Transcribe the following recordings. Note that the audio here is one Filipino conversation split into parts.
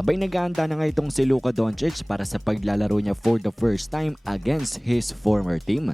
Abay nag-aanda na nga itong si Luka Doncic para sa paglalaro niya for the first time against his former team.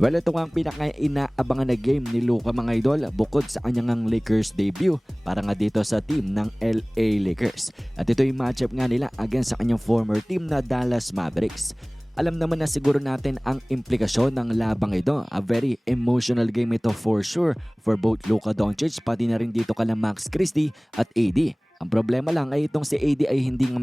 Well, ito nga ang pinaka-inaabangan na game ni Luka mga idol bukod sa kanyang ang Lakers debut para nga dito sa team ng LA Lakers. At ito yung matchup nga nila against sa kanyang former team na Dallas Mavericks. Alam naman na siguro natin ang implikasyon ng labang ito. A very emotional game ito for sure for both Luka Doncic pati na rin dito kala Max Christie at AD. Ang problema lang ay itong si AD ay hindi nga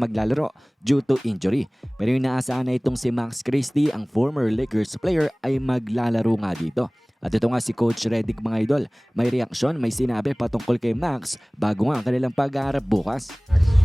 maglalaro due to injury. Pero inaasahan na itong si Max Christie, ang former Lakers player, ay maglalaro nga dito. At ito nga si Coach Redick mga idol, may reaksyon, may sinabi patungkol kay Max bago nga ang kanilang pag-aarap bukas.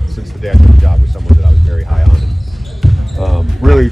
since the day I took the job was someone that I was very high on. Um, really,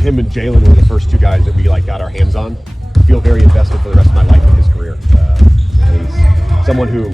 him and Jalen were the first two guys that we like got our hands on. Feel very invested for the rest of my life in his career. Uh, he's someone who,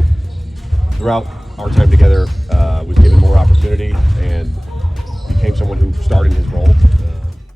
throughout our time together, uh, was given more opportunity and became someone who started in his role.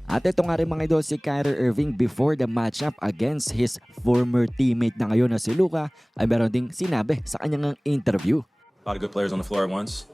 At ito nga rin mga idol si Kyrie Irving before the matchup against his former teammate na ngayon na si Luka ay meron ding sinabi sa kanyang interview. a lot of good players on the floor at once.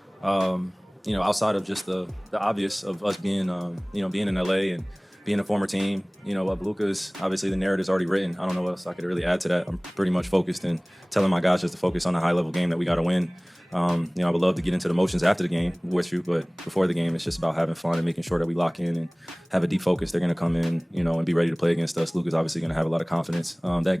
Um, you know, outside of just the the obvious of us being, um, you know, being in LA and being a former team, you know, of Lucas, obviously the narrative's already written. I don't know what else I could really add to that. I'm pretty much focused and telling my guys just to focus on the high level game that we got to win. Um, you know, I would love to get into the motions after the game with you, but before the game, it's just about having fun and making sure that we lock in and have a deep focus. They're going to come in, you know, and be ready to play against us. Luca's obviously going to have a lot of confidence. Um, that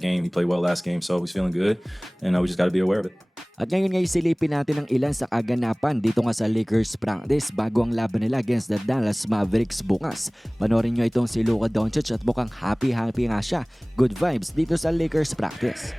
game, he played well last game, so he's feeling good, and uh, we just got to be aware of it. At ngayon nga isilipin natin ang ilan sa kaganapan dito nga sa Lakers practice bago ang laban nila against the Dallas Mavericks bukas. Panorin nyo itong si Luka Doncic at mukhang happy-happy nga siya. Good vibes dito sa Lakers practice.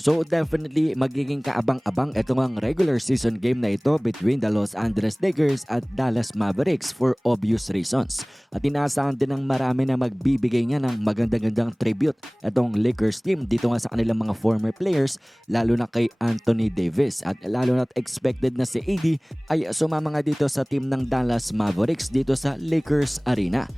So definitely magiging kaabang-abang ito ang regular season game na ito between the Los Angeles Lakers at Dallas Mavericks for obvious reasons. At inaasahan din ng marami na magbibigay niya ng magandang-gandang tribute itong Lakers team dito nga sa kanilang mga former players lalo na kay Anthony Davis at lalo na expected na si AD ay sumama nga dito sa team ng Dallas Mavericks dito sa Lakers Arena.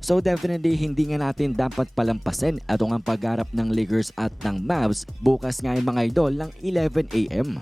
So definitely hindi nga natin dapat palampasin ito ang pagharap ng Lakers at ng Mavs bukas nga yung mga idol ng 11am.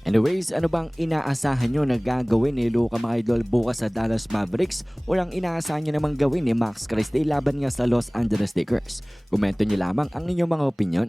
Anyways, ano bang inaasahan nyo na gagawin ni Luka mga idol bukas sa Dallas Mavericks o ang inaasahan nyo namang gawin ni Max Christie laban nga sa Los Angeles Lakers? Komento nyo lamang ang inyong mga opinion.